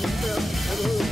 Yeah.